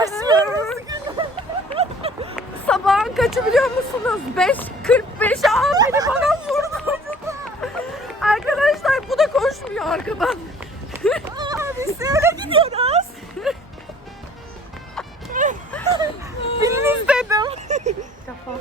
başlıyoruz. Sabahın kaçı biliyor musunuz? 5.45 aa beni bana vurdu. Arkadaşlar bu da koşmuyor arkadan. Aa, biz öyle gidiyoruz. Binin istedim. Defa.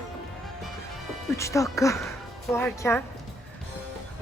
3 dakika varken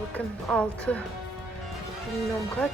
bakın 6 bilmiyorum kaç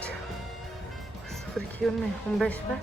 02 mi 15 mi?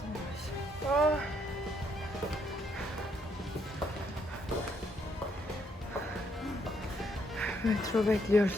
Metro bekliyoruz.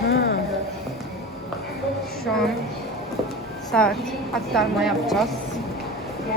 Hmm. Şu an saat aktarma yapacağız.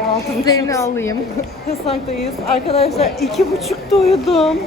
Altınlarını alayım. Kasar'dayız. Arkadaşlar iki buçukta uyudum.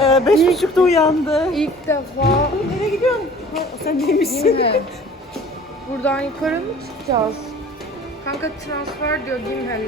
Ee, beş buçukta uyandı. İlk defa Nereye gidiyorsun? Ha, sen neymişsin? Gimhe. Buradan yukarı mı çıkacağız? Kanka transfer diyor Gimhe.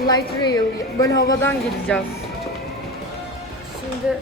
Light rail. Böyle havadan gideceğiz. Şimdi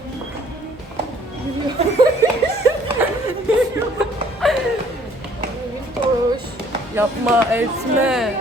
Yapma etme.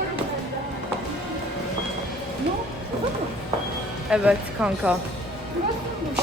Evet kanka.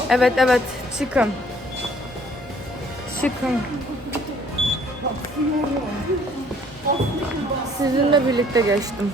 Evet evet çıkın. Çıkın. Sizinle birlikte geçtim.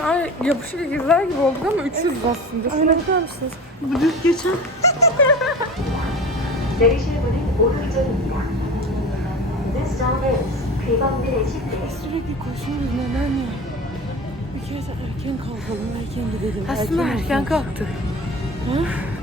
Şu an yapışık ikizler gibi olduk ama 300 aslında. Şuna bakar mısınız? Bu düz geçen. 내리실 문은 오른쪽입니다. This zone is 귀방길의 집대. Sürekli koşuyoruz neden ya? Bir kere sen erken kalkalım, erken gidelim. Aslında erken olsun. kalktık.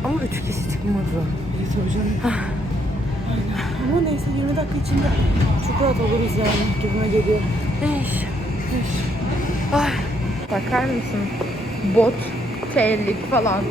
Ama 3 kişi çıkmadı. Evet tabii canım. Aynen. Ama neyse 20 dakika içinde çok rahat oluruz yani gibime geliyor. Değiş. Ay. Bakar mısın? Bot, terlik falan.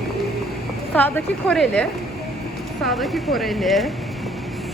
Sağdaki Koreli. Sağdaki Koreli.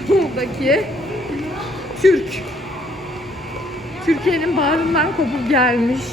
Soldaki Türk. Türkiye'nin bağrından kopup gelmiş.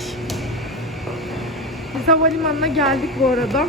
Biz havalimanına geldik bu arada.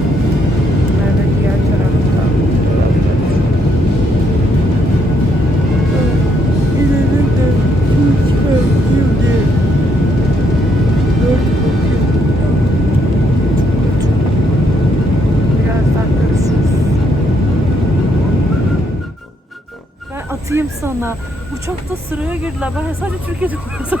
Sana. Uçakta sıraya girdiler. Ben sadece Türkiye'de konuşsam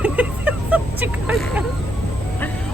çıkarken.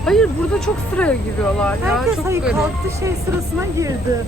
Hayır burada çok sıraya giriyorlar ya. Herkes çok hayır garip. kalktı şey sırasına girdi.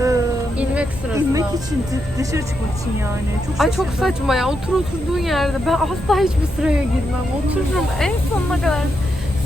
Ee, İnmek sırasında. İnmek için, dı- dışarı çıkmak için yani. Çok Ay çok şaşırdım. saçma ya. Otur oturduğun yerde. Ben asla hiçbir sıraya girmem. Otururum en sonuna kadar.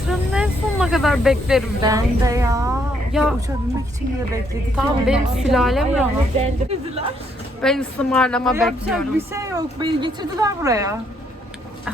Sıranın en sonuna kadar beklerim ben. Ben de ya. Ya- binmek için bile bekledik. Tamam benim sülalem rahat. Dediler. Ben ısmarlama Yapacak bekliyorum. bir şey yok. Beni getirdiler buraya.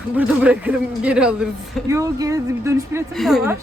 Burada bırakırım geri alırız. Yok geri bir dönüş biletim de var.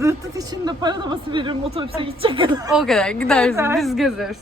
Dıt dıt için de para da basıp veririm otobüse gidecek kadar. o kadar gidersin biz gezeriz.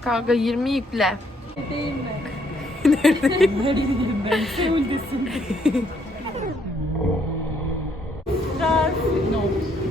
Kanka 20 yükle. Neredeyim ben? Seul'desin.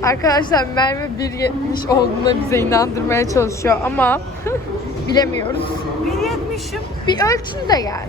Arkadaşlar Merve 1.70 olduğuna bize inandırmaya çalışıyor ama bilemiyoruz. 1.70'im. Bir ölçün de gel.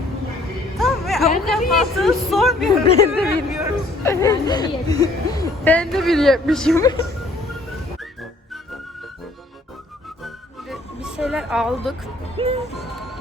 Tamam ve avukatlığı sormuyorum. Ben de bilmiyorum. ben de 1.70'im. bir şeyler aldık.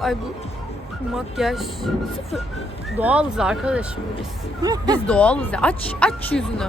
Ay bu makyaj sıfır. Doğalız arkadaşım biz. Biz doğalız ya. Aç aç yüzünü.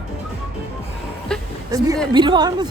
Şimdi, Biri var mı?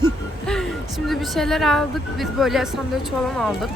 şimdi bir şeyler aldık. Biz böyle sandviç falan aldık.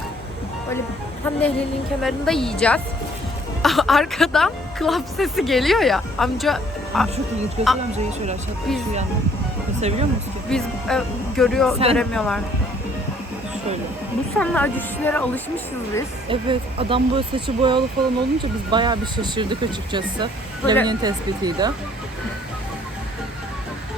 Böyle tam nehrinin kenarında yiyeceğiz. Arkadan klap sesi geliyor ya. Amca Çok ilginç. Göster amcayı şöyle aşağıda Biz- şu yandan. Gösterebiliyor musun biz e, görüyor Sen- göremiyorlar. Şöyle. Bu senle acışlara alışmışız biz. Evet adam böyle saçı boyalı falan olunca biz bayağı bir şaşırdık açıkçası. Böyle- Lavinia tespitiydi.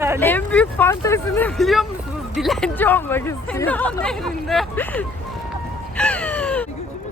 En büyük fantezini biliyor musunuz? Dilenci olmak istiyor. nehrinde.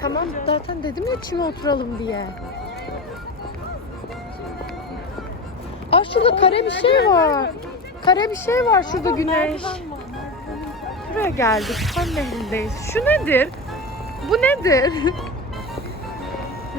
tamam zaten dedim ya çime oturalım diye. Aa şurada kare bir şey var. Kare bir şey var şurada güneş. Buraya geldik. Kan nehrindeyiz. Şu nedir? Bu nedir?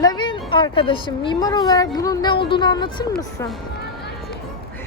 Lavin arkadaşım mimar olarak bunun ne olduğunu anlatır mısın?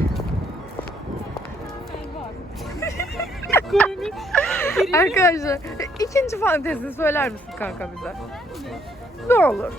Arkadaşlar ikinci fantezini söyler misin kanka bize? Ne olur.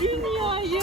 Dünyayı.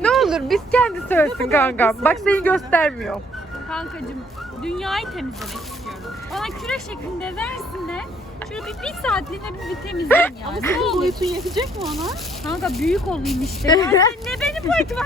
Ne olur biz kendi söylesin kanka. Bak seni göstermiyor. Kankacığım dünyayı temizlemek istiyorum. Bana küre şeklinde versin de şöyle bir, bir saatliğine bir, bir temizleyin ya. ne olur. Boyutun yetecek mi ona? Kanka büyük olayım işte. Ya ne benim boyutuma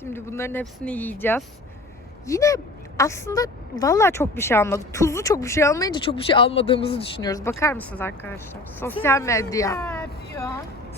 Şimdi bunların hepsini yiyeceğiz. Yine aslında vallahi çok bir şey almadık. Tuzlu çok bir şey almayınca çok bir şey almadığımızı düşünüyoruz. Bakar mısınız arkadaşlar? Sosyal medya.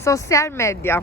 Sosyal medya.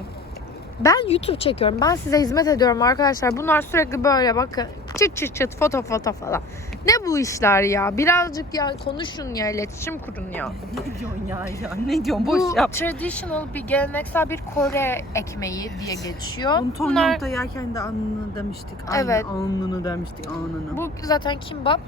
Ben YouTube çekiyorum. Ben size hizmet ediyorum arkadaşlar. Bunlar sürekli böyle bakın. Çıt çıt çıt foto foto falan. Ne bu işler ya? Birazcık ya konuşun ya, iletişim kurun ya. Ne diyorsun ya ya? Ne diyorsun? Bu Boş yap. traditional bir geleneksel bir Kore ekmeği diye geçiyor. Bunu Bunlar Yum'da yerken de alnını demiştik. Aynı Evet. alnını demiştik alnını. bu zaten kimbap.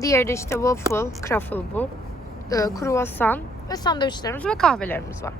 Diğeri de işte waffle, croffle bu. Ee, kruvasan ve sandviçlerimiz ve kahvelerimiz var.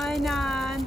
Aynen.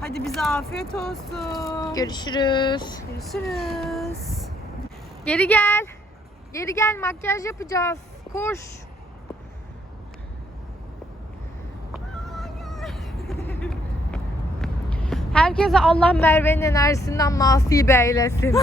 Hadi bize afiyet olsun. Görüşürüz. Görüşürüz. Geri gel. Geri gel makyaj yapacağız. Koş. Herkese Allah Merve'nin enerjisinden nasip eylesin.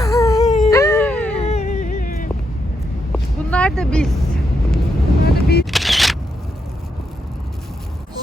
Bunlar da biz.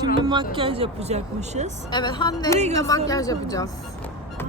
Şimdi makyaj yapacakmışız. Evet Hande göster makyaj yapacağız.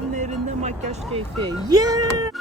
Annelerinde makyaj keyfi. Yeah!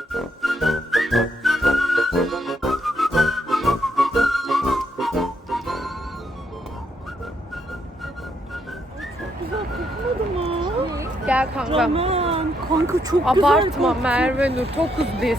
Kanka çok güzel Abartma. Merve Nur. Tokuz biz.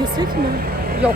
Yesek mi? Yok.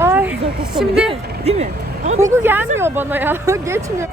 Ay Şimdi- değil mi? Değil mi? Abi koku gelmiyor bana ya. Geçmiyor.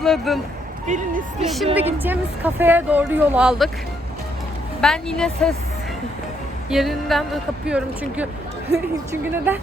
elin istedi. Biz şimdi gideceğimiz kafeye doğru yol aldık. Ben yine ses yerinden de kapıyorum çünkü çünkü neden?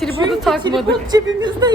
Tripodu takmadık. Tripod cebimizde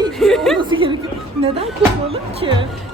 olması gerekiyor. Neden kullanalım ki?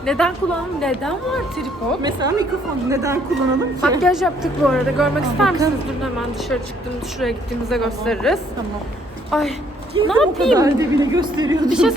Neden kullanalım? Neden var tripod? Mesela mikrofon neden kullanalım ki? Makyaj yaptık bu arada. Görmek ister bakın. misiniz? Dur hemen dışarı çıktığımda şuraya gittiğimizde gösteririz. Tamam. Ay Kim Ne yapayım? yapayım? dibine gösteriyordu. bir şey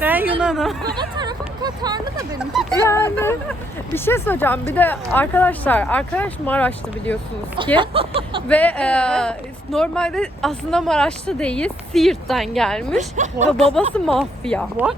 Ben Yunan'ım. tarafım Katarlı da benim. yani bir şey söyleyeceğim. Bir de arkadaşlar arkadaş Maraşlı biliyorsunuz ki ve e, normalde aslında Maraşlı değil Siirt'ten gelmiş ve babası mafya. What?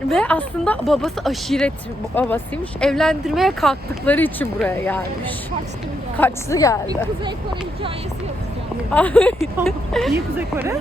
Ve aslında babası aşiret babasıymış. Evlendirmeye kalktıkları için buraya gelmiş. Kaçtım ya. Kaçtı geldi. Kuzey Kore hikayesi yapacağım. Niye Kuzey Kore?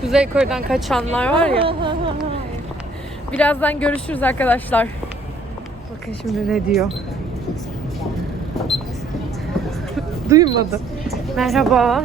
Kuzey Kore'den kaçanlar var ya. Birazdan görüşürüz arkadaşlar. Bakın şimdi ne diyor. Duymadı. Merhaba.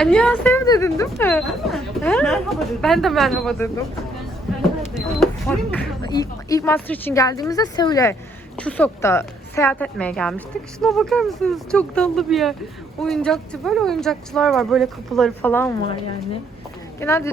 Annyeonghaseyo dedin değil mi? Merhaba dedim. Ben de merhaba dedim. Fuck. İlk, ilk master için geldiğimizde Seul'e Chuseok'ta seyahat etmeye gelmiştik. Şuna bakar mısınız? Çok tatlı bir yer. Oyuncakçı, böyle oyuncakçılar var. Böyle kapıları falan var yani. Genelde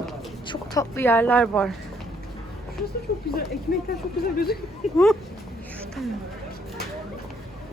çok tatlı yerler var. Şurası çok güzel. Ekmekler çok güzel gözüküyor.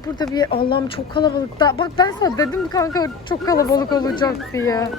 Burada bir Allah'ım çok kalabalık. Da, bak ben sana dedim kanka çok kalabalık olacak diye.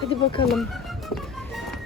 Hadi bakalım.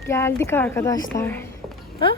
Geldik arkadaşlar. Ha?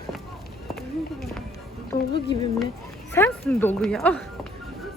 Dolu gibi mi? Sensin dolu ya.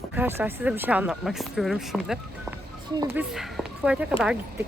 Arkadaşlar size bir şey anlatmak istiyorum şimdi. Şimdi biz tuvalete kadar gittik.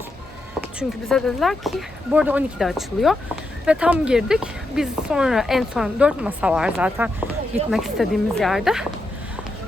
Çünkü bize dediler ki bu arada 12'de açılıyor. Ve tam girdik. Biz sonra en son dört masa var zaten gitmek istediğimiz yerde.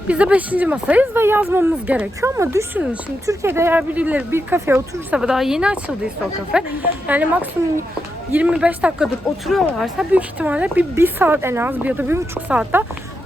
Biz de 5. masayız ve yazmamız gerekiyor ama düşünün şimdi Türkiye'de eğer birileri bir kafeye oturursa ve daha yeni açıldıysa o kafe yani maksimum 25 dakikadır oturuyorlarsa büyük ihtimalle bir, bir saat en az ya da bir buçuk saatte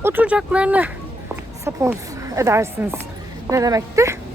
oturacaklarını suppose edersiniz. Ne demekti?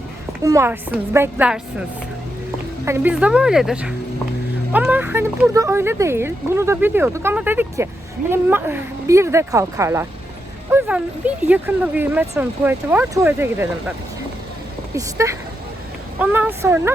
Umarsınız, beklersiniz. Hani bizde böyledir. Ama hani burada öyle değil. Bunu da biliyorduk ama dedik ki hani bir de kalkarlar. O yüzden bir yakında bir metronun tuvaleti var. Tuvalete gidelim dedik. İşte ondan sonra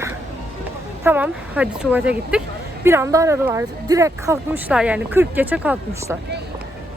tamam hadi tuvalete gittik. Bir anda aradılar. Direkt kalkmışlar yani 40 geçe kalkmışlar.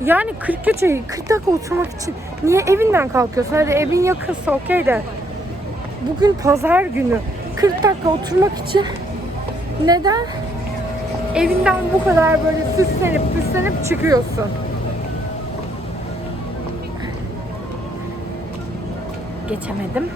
Yani 40 geçe 40 dakika oturmak için niye evinden kalkıyorsun? Hadi evin yakınsa okey de. Bugün pazar günü 40 dakika oturmak için neden evinden bu kadar böyle süslenip süslenip çıkıyorsun? Geçemedim.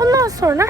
Ondan sonra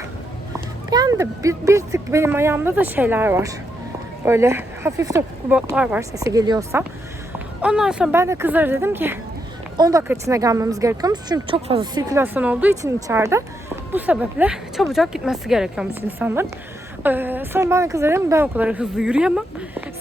ben de bir, bir tık benim ayağımda da şeyler var. Böyle hafif topuklu botlar var sesi geliyorsa. Ondan sonra ben de kızlara dedim ki 10 dakika içinde gelmemiz gerekiyormuş. Çünkü çok fazla sirkülasyon olduğu için içeride bu sebeple çabucak gitmesi gerekiyormuş insanların. Ee, sonra ben de kızlara dedim ben o kadar hızlı yürüyemem.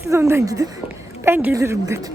Siz önden gidin. Ben gelirim dedim.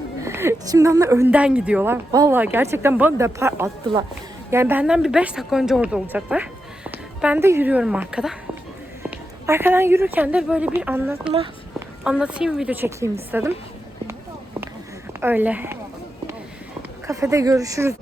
Şimdi onlar önden gidiyorlar. Vallahi gerçekten bana depar attılar. Yani benden bir 5 dakika önce orada olacaklar. Ben de yürüyorum arkada. Arkadan yürürken de böyle bir anlatma anlatayım video çekeyim istedim. Öyle. Kafede görüşürüz.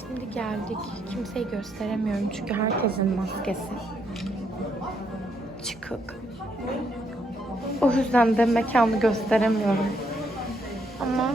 Şimdi geldik. Kimseyi gösteremiyorum çünkü herkesin maskesi çıkık. O yüzden de mekanı gösteremiyorum. Ama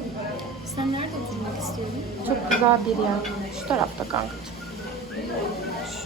Sen nerede oturmak istiyorsun? çok güzel bir yer. Şu tarafta kankacığım.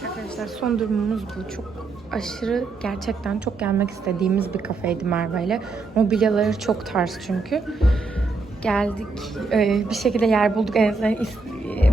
Arkadaşlar son durumumuz bu. Çok aşırı gerçekten çok gelmek istediğimiz bir kafeydi Merve ile. Mobilyaları çok tarz çünkü. Geldik. bir şekilde yer bulduk. En azından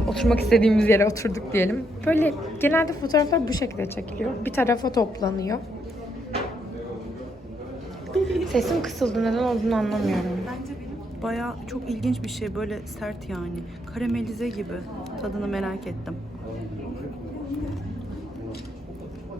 oturmak istediğimiz yere oturduk diyelim. Böyle genelde fotoğraflar bu şekilde çekiliyor. Bir tarafa toplanıyor. Sesim kısıldı. Neden olduğunu anlamıyorum. Bence benim baya çok ilginç bir şey böyle sert yani. Karamelize gibi. Tadını merak ettim.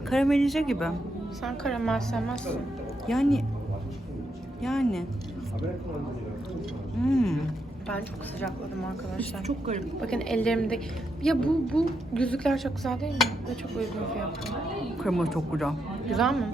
Karamelize gibi. Sen karamel sevmezsin. Yani yani hmm. Ben çok sıcakladım arkadaşlar. İşte çok garip. Bakın ellerimde. Ya bu bu yüzükler çok güzel değil mi? Ve çok uygun fiyatlı. Krema çok güzel. Güzel mi?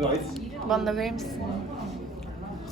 Bana da verir misin?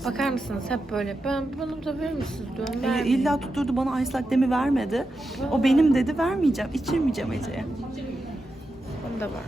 Bakar mısınız hep böyle. Ben bana da verir misiniz diyorum. Vermiyor. illa tutturdu bana ice latte'mi vermedi. O benim dedi vermeyeceğim. içirmeyeceğim Ece'ye. Onu da var.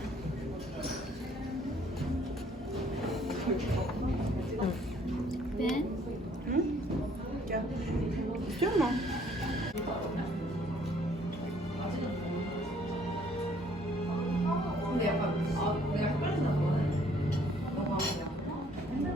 Mu?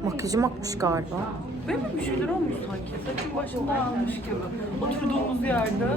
Makyajım akmış galiba. Benim bir şeyler olmuş sanki. Saçım başımdan almış gibi. Oturduğumuz yerde.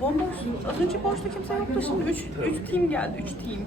Bomboşsunuz. Az önce boşta kimse yoktu. Şimdi üç, üç team geldi. Üç team.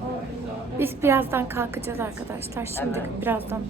Biz birazdan kalkacağız arkadaşlar. Şimdi birazdan.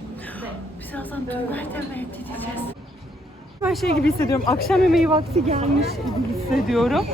Birazdan nereden gideceğiz? Ben şey gibi hissediyorum. Akşam yemeği vakti gelmiş gibi hissediyorum.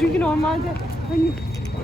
Çünkü normalde hani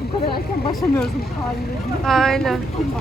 bu kadar erken başlamıyoruz bu haliyle. Aynen. Kim?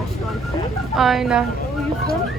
Aynen. O yüzden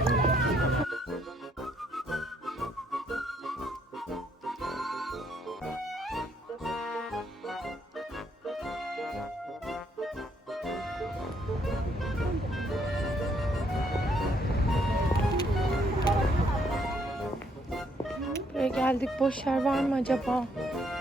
Boş yer var mı acaba?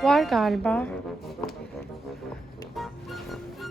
Var galiba.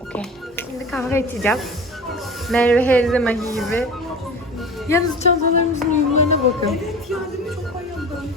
Okey. Şimdi kahve içeceğiz. Merve her gibi. Yalnız çantalarımızın uyumlarına bakın. Evet ya değil mi? Çok bayıldım.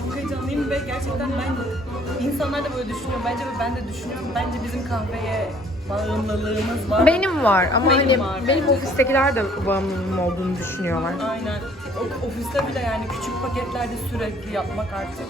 Çok heyecanlıyım ve gerçekten ben insanlar da böyle düşünüyor. Bence ve ben de düşünüyorum. Bence bizim kahveye bağımlılığımız var. Benim var ama Benim hani var. benim ofistekiler de bağımlılığım olduğunu düşünüyorlar. Aynen. O, ofiste bile yani küçük paketlerde sürekli yapmak artık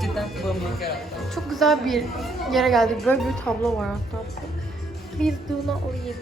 cidden bağımlılık yarattı. Çok güzel bir yere geldik. Böyle bir tablo var hatta. Please do not leave.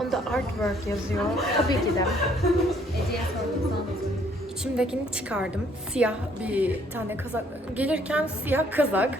Onda artwork yazıyor. Tabii ki de. İçimdekini çıkardım. Siyah bir tane kazak. Gelirken siyah kazak.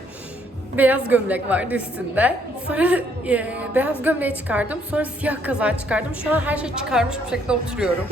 Beyaz gömlek vardı üstünde. Sonra e, beyaz gömleği çıkardım. Sonra siyah kazağı çıkardım. Şu an her şey çıkarmış bir şekilde oturuyorum.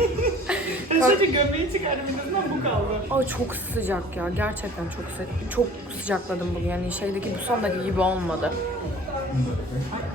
Sadece gömleği çıkardım bu kaldı. Ay çok sıcak ya. Gerçekten çok sıcak. Çok sıcakladım bugün. Yani şeydeki Busan'daki gibi olmadı.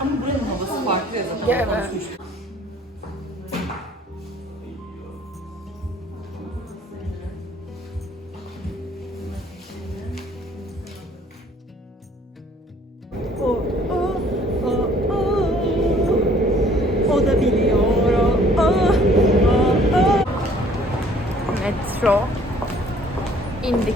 Ama buranın havası farklı ya zaten. Ya evet.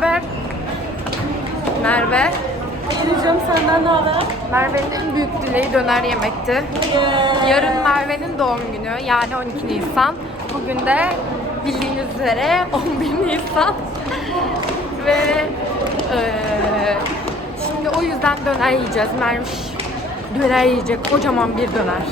Haber? Merve. Geleceğim senden ne haber? Merve'nin en büyük dileği döner yemekti. Yarın Merve'nin doğum günü yani 12 Nisan. Bugün de bildiğiniz üzere 11 Nisan. Ve eee, şimdi o yüzden döner yiyeceğiz. Mermiş döner yiyecek kocaman bir döner.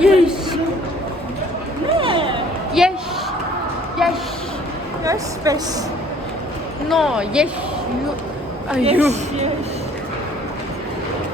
Yeş. Yeş. Yeş. Yaş 5. No, yeş. Yu- Ay, yuh.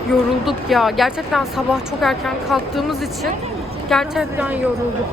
Yorulduk ya. Gerçekten sabah çok erken kalktığımız için gerçekten yorulduk.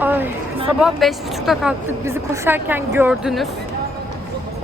Ay, sabah beş buçukta kalktık. Bizi koşarken gördünüz.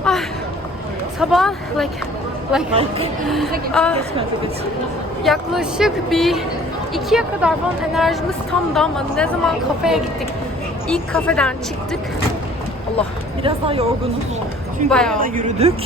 Ay, sabah like like ah, yaklaşık bir ikiye kadar falan enerjimiz tamdı ama ne zaman kafeye gittik. İlk kafeden çıktık. Allah Biraz daha yorgunum. Çünkü Bayağı. bayağı yürüdük.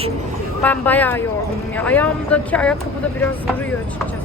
ben bayağı yorgunum ya. Ayağımdaki ayakkabı da biraz vuruyor açıkçası.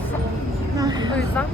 O yüzden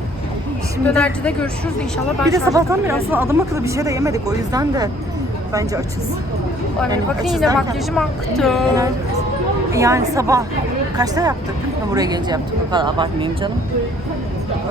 şimdi dönercide görüşürüz inşallah. Ben Bir de şarj- sabahtan beri aslında adam akıllı bir şey de yemedik. O yüzden de bence açız. Ay, yani bakın açız yine derken- makyajım aktı. Yani sabah kaçta yaptık? Ha, buraya gelince yaptık. O kadar abartmayayım canım.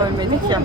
Ölmedik ya.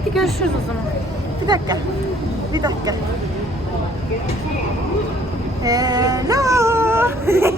Hadi görüşürüz o zaman. Bir dakika. Bir dakika. Hello.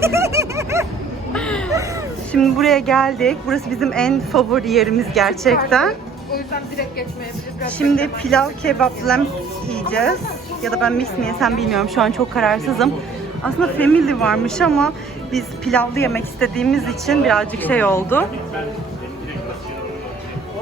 Şimdi buraya geldik. Burası bizim en favori yerimiz gerçekten. O yüzden direkt geçmeyebilir. Biraz Şimdi pilav kebap lamb yiyeceğiz. Ya da ben mix mi yesem bilmiyorum. Şu an çok kararsızım. Aslında family varmış ama biz pilavlı yemek istediğimiz için birazcık şey oldu.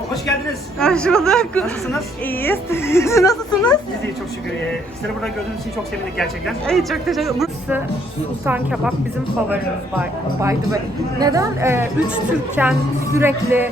Hoş geldiniz. Hoş bulduk. Nasılsınız? İyiyiz. Siz nasılsınız? Biz iyi, çok şükür. Ee, Sizleri burada gördüğünüz için çok sevindik gerçekten. Evet çok teşekkür ederim. Burası Sultan Kebap bizim favorimiz by, by the way. Neden e, üç Türkken sürekli e,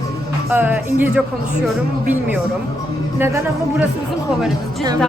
İngilizce konuşuyorum bilmiyorum. Neden ama burası bizim favorimiz cidden.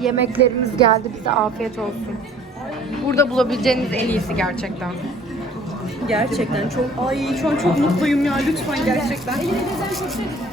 Yemeklerimiz geldi bize afiyet olsun. Burada bulabileceğiniz en iyisi gerçekten. Gerçekten çok ay şu an çok mutluyum ya lütfen gerçekten.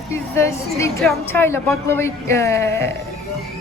Biz de şimdi ikram çayla baklavayı e,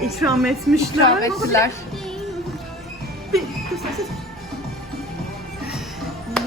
İkram etmişler. ettiler.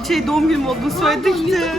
Şey doğum günüm olduğunu söyledik de.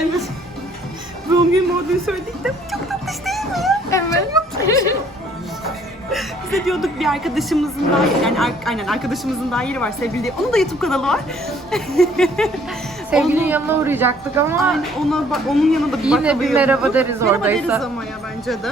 Evet. Doğum günüm olduğunu söyledik de çok tatlış değil mi? Evet. Biz de diyorduk bir arkadaşımızın daha yani ar- aynen arkadaşımızın daha yeri var sevgili diye. Onun da YouTube kanalı var. Sevgilinin Onu- yanına uğrayacaktık ama Aynen ona ba- onun yanında bir Yine bir merhaba deriz Merhaba oradaysa. deriz ama ya bence de.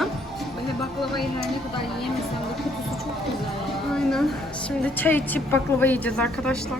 Böyle baklavayı her ne kadar yiyemesem de kutusu çok güzel ya. Aynen. Şimdi çay içip baklava yiyeceğiz arkadaşlar.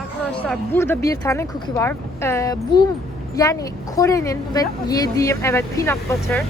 Arkadaşlar burada bir tane cookie var. Ee, bu yani Kore'nin ve yediğim evet peanut butter.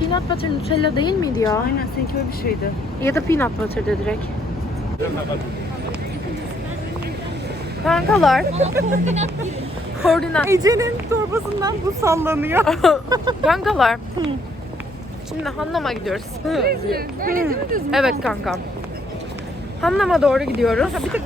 Peanut butter Nutella değil miydi ya? Aynen seninki öyle bir şeydi. Ya da peanut butter'dı direkt. Kankalar. Koordinat. Ece'nin torbasından bu sallanıyor. Kankalar. Şimdi Hannam'a gidiyoruz. Evet kanka. Hannam'a doğru gidiyoruz. bir tek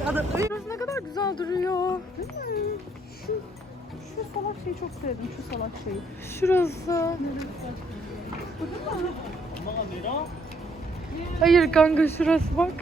ne kadar güzel duruyor. Şu, şu salak şeyi çok sevdim. Şu salak şeyi. Şurası. Hayır kanka şurası bak.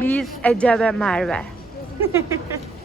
Biz Ece ve Merve.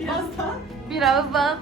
Birazdan. Birazdan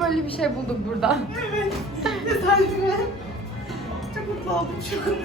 böyle bir şey bulduk burada. Evet. Tesadüfen. Çok mutlu oldum şu an.